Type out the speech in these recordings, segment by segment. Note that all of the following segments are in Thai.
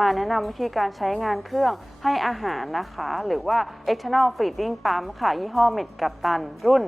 มาแนะนำวิธีการใช้งานเครื่องให้อาหารนะคะ หรือว่า external feeding pump ค่ะ ยี่ห้อเมดกับตัน รุ่น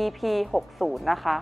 EP 60นะคะ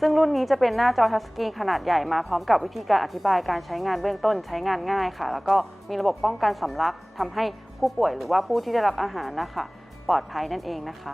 ซึ่งรุ่นนี้จะเป็นหน้าจอทัชสกรีนขนาดใหญ่มาพร้อมกับวิธีการอธิบายการใช้งานเบื้องต้นใช้งานง่ายค่ะ แล้วก็มีระบบป้องกันสำลักทำให้ผู้ป่วยหรือว่าผู้ที่ได้รับอาหารนะคะ ปลอดภัยนั่นเองนะคะ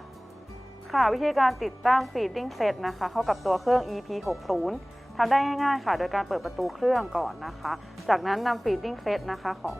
ค่ะวิธีการติดตั้ง feeding set นะคะ เข้ากับตัวเครื่อง EP 60 ทำได้ง่ายๆค่ะ โดยการเปิดประตูเครื่องก่อนนะคะ จากนั้นนำ feeding set นะคะของ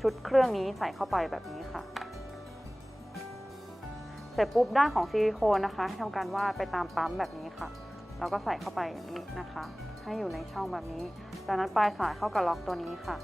ชุดเครื่องนี้ใส่เข้าไปแบบนี้ค่ะ เสร็จปุ๊บด้านของซิลิโคนนะคะให้ทำการวาดไปตามปั๊มแบบนี้ค่ะ แล้วก็ใส่เข้าไปอย่างนี้นะคะ ให้อยู่ในช่องแบบนี้ จากนั้นปลายสายเข้ากับล็อกตัวนี้ค่ะ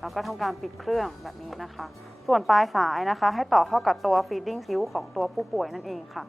แล้วก็ทำการปิดเครื่องแบบนี้นะคะ ส่วนปลายสายนะคะ ให้ต่อเข้ากับตัว feeding ซิวของตัวผู้ป่วยนั่นเองค่ะ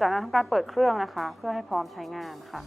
จากนั้นทำการเปิดเครื่องนะคะ เพื่อให้พร้อมใช้งานค่ะ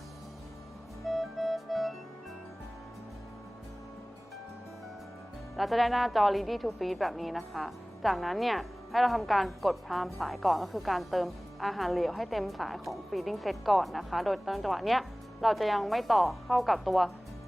เราจะได้หน้าจอ ready to feed แบบนี้นะคะ จากนั้นเนี่ยให้เราทำการกดพรามสายก่อนก็คือการเติมอาหารเหลวให้เต็มสายของ feeding set ก่อนนะคะ โดยตอนจังหวะเนี้ยเราจะยังไม่ต่อเข้ากับตัว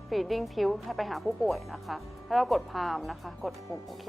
feeding t u b ให้ไปหาผู้ป่วยนะคะ ให้เรากดพรามนะคะ กดปุ่มโอเค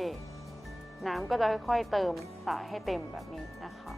น้ำก็จะค่อยๆเติมสายให้เต็มแบบนี้นะคะ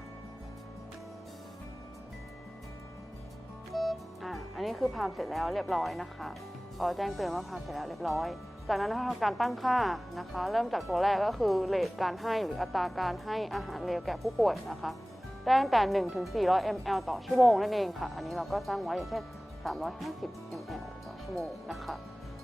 อ่าอันนี้คือพามเสร็จแล้วเรียบร้อยนะคะก็แจ้งเตือนว่าพามเสร็จแล้วเรียบร้อย จากนั้นเราทำการตั้งค่านะคะ เริ่มจากตัวแรกก็คือเรทการให้หรืออัตราการให้อาหารเลวแก่ผู้ป่วยนะคะได้ตั้งแต่ 1 ถึง 400 ml ต่อชั่วโมงนั่นเองค่ะ อันนี้เราก็ตั้างไว้อย่างเช่น 350 ml ต่อชั่วโมงนะคะ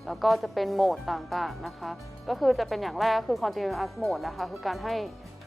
แล้วก็จะเป็นโหมดต่างๆนะคะ ก็คือจะเป็นอย่างแรกก็คือ continuous mode นะคะ คือการให้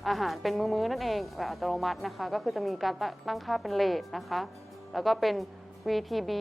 อาหารเป็นมื้อๆนั่นเองแบบอัตโนมัตินะคะ ก็คือจะมีการตั้งค่าเป็นเรทนะคะ แล้วก็เป็น VTB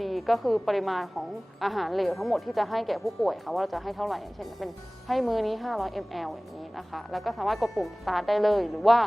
D ก็คือปริมาณของอาหารเหลวทั้งหมดที่จะให้แก่ผู้ป่วยค่ะว่าเราจะให้เท่าไหร่อย่างเช่น เป็นให้มือนี้ 500 ml อย่างนี้นะคะแล้วก็สามารถกดปุ่ม start ได้เลย หรือว่า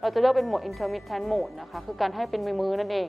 เราจะเลือกเป็นโหมด intermittent mode นะคะคือการให้เป็นมือๆนั่นเอง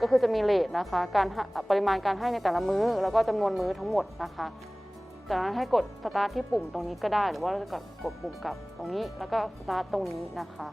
ก็คือจะมีเรทนะคะการปริมาณการให้ในแต่ละมื้อ แล้วก็จำนวนมื้อทั้งหมดนะคะจากนั้นให้กด start ที่ปุ่มตรงนี้ก็ได้ หรือว่าเราจะกดกดปุ่มกลับตรงนี้แล้วก็ start ตรงนี้นะคะ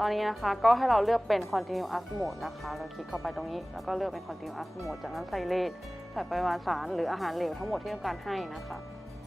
ตอนนี้นะคะก็ให้เราเลือกเป็น continuous mode นะคะ เราคลิกเข้าไปตรงนี้ แล้วก็เลือกเป็น continuous mode จากนั้นใส่เลทใส่ปริมาณสารหรืออาหารเหลวทั้งหมดที่ต้องการให้นะคะ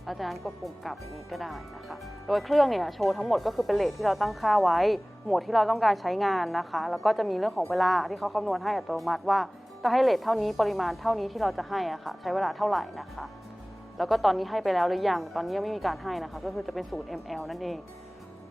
แล้วจากนั้นกดปุ่มกลับอย่างนี้ก็ได้นะคะ โดยเครื่องเนี่ยโชว์ทั้งหมดก็คือเป็นเลทที่เราตั้งค่าไว้ โหมดที่เราต้องการใช้งานนะคะ แล้วก็จะมีเรื่องของเวลาที่เขาคำนวณให้อัตโนมัติว่าจะให้เลทเท่านี้ปริมาณเท่านี้ที่เราจะให้อะค่ะ ใช้เวลาเท่าไหร่นะคะ แล้วก็ตอนนี้ให้ไปแล้วหรือยัง ตอนนี้ยังไม่มีการให้นะคะ ก็คือจะเป็น0 ml นั่นเอง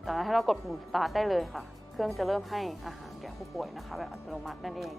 จากนั้นให้เรากดปุ่ม start ได้เลยค่ะ รื่องจะเริ่มให้อาหารแก่ผู้ป่วยนะคะแบบอัตโนมัตินั่นเอง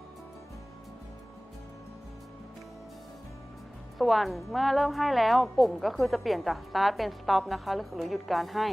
ส่วนเมื่อเริ่มให้แล้วปุ่มก็คือจะเปลี่ยนจาก start เป็น stop นะคะหรือหยุดการให้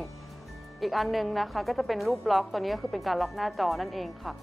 อีกอันนึงนะคะก็จะเป็นรูปล็อกตัวนี้ก็คือเป็นการล็อกหน้าจอนั่นเองค่ะ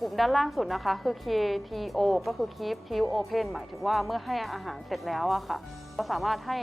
ปุ่มด้านล่างสุดนะคะคือ KTO ก็คือ keep till open หมายถึงว่าเมื่อให้อาหารเสร็จแล้วอะค่ะเราสามารถให้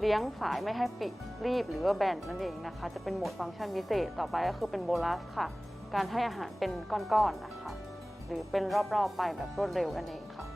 เลี้ยงสายไม่ให้ปิดรีบหรือว่าแบนนั่นเองนะคะ จะเป็นโหมดฟังก์ชันพิเศษต่อไปก็คือเป็นโบลัสค่ะ การให้อาหารเป็นก้อนๆนะคะหรือเป็นรอบๆไปแบบรวดเร็วนั่นเองค่ะ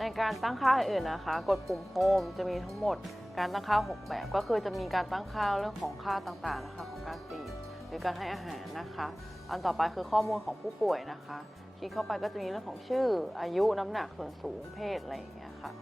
ในการตั้งค่าอื่นนะคะ กดปุ่มโฮมจะมีทั้งหมดการตั้งค่า 6 แบบก็คือจะมีการตั้งค่าเรื่องของค่าต่างๆนะคะของการฟีดหรือการให้อาหารนะคะ อันต่อไปคือข้อมูลของผู้ป่วยนะคะ คลิกเข้าไปก็จะมีเรื่องของชื่ออายุน้ำหนักส่วนสูงเพศอะไรอย่างเงี้ยค่ะ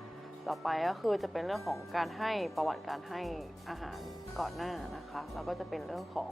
ต่อไปก็คือจะเป็นเรื่องของการให้ประวัติการให้อาหารก่อนหน้านะคะ แล้วก็จะเป็นเรื่องของ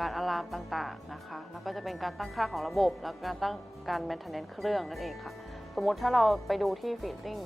การอะลามต่างๆนะคะ แล้วก็จะเป็นการตั้งค่าของระบบ แล้วการตั้งการ maintenance เครื่องนั่นเองค่ะ สมมติถ้าเราไปดูที่ feeding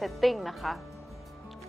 setting นะคะ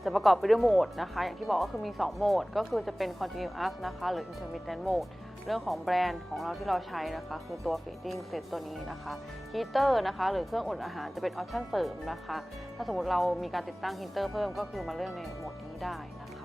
จะประกอบไปด้วยโหมดนะคะ อย่างที่บอกก็คือมี 2 โหมด ก็คือจะเป็น continuous นะคะ หรือ intermittent mode เรื่องของแบรนด์ของเราที่เราใช้นะคะ คือตัว feeding set ตัวนี้นะคะ heater นะคะ หรือเครื่องอุ่นอาหารจะเป็นออปชั่นเสริมนะคะ ถ้าสมมติเรามีการติดตั้ง heater เพิ่มก็คือมาเลือกในโหมดนี้ได้นะคะ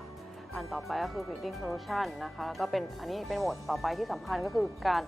อันต่อไปก็คือ feeding solution นะคะแล้วก็เป็นอันนี้เป็นโหมดต่อไปที่สำคัญก็คือการ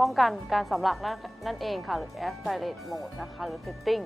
ป้องกันการสำลักนั่นเองค่ะหรือ aspirate mode นะคะหรือ setting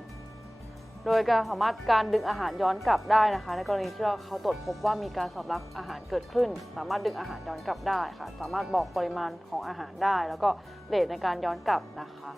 โดยการสามารถการดึงอาหารย้อนกลับได้นะคะ ในกรณีที่เราเขาตรวจพบว่ามีการสำลักอาหารเกิดขึ้น สามารถดึงอาหารย้อนกลับได้ค่ะ สามารถบอกปริมาณของอาหารได้ แล้วก็เรทในการย้อนกลับนะคะ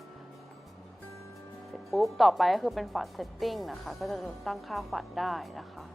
เสร็จปุ๊บต่อไปก็คือเป็นฝัดเซตติ้งนะคะ ก็จะตั้งค่าฝัดได้นะคะ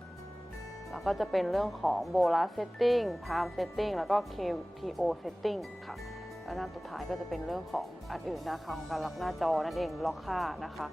แล้วก็จะเป็นเรื่องของโบลัสเซตติ้งพามเซตติ้งแล้วก็ KTO setting ค่ะแล้วหน้าสุดท้ายก็จะเป็นเรื่องของอันอื่นนะคะของการล็อกหน้าจอนั่นเองล็อกค่านะคะ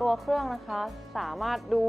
ตัวเครื่องนะคะสามารถดู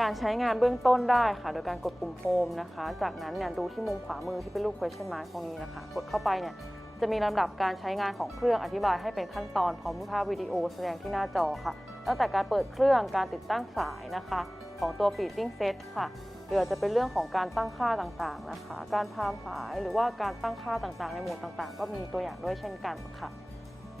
การใช้งานเบื้องต้นได้ค่ะ โดยการกดปุ่มโฮมนะคะ จากนั้นเนี่ยดูที่มุมขวามือที่เป็นรูป question mark ตรงนี้นะคะ กดเข้าไปเนี่ยจะมีลำดับการใช้งานของเครื่องอธิบายให้เป็นขั้นตอนพร้อมภาพวิดีโอแสดงที่หน้าจอค่ะตั้งแต่การเปิดเครื่องการติดตั้งสายนะคะ ของตัว feeding set ค่ะ หรืออาจจะเป็นเรื่องของการตั้งค่าต่างๆนะคะ การพามสายหรือว่าการตั้งค่าต่างๆ ในหมดต่างๆ ก็มีตัวอย่างด้วยเช่นกันค่ะ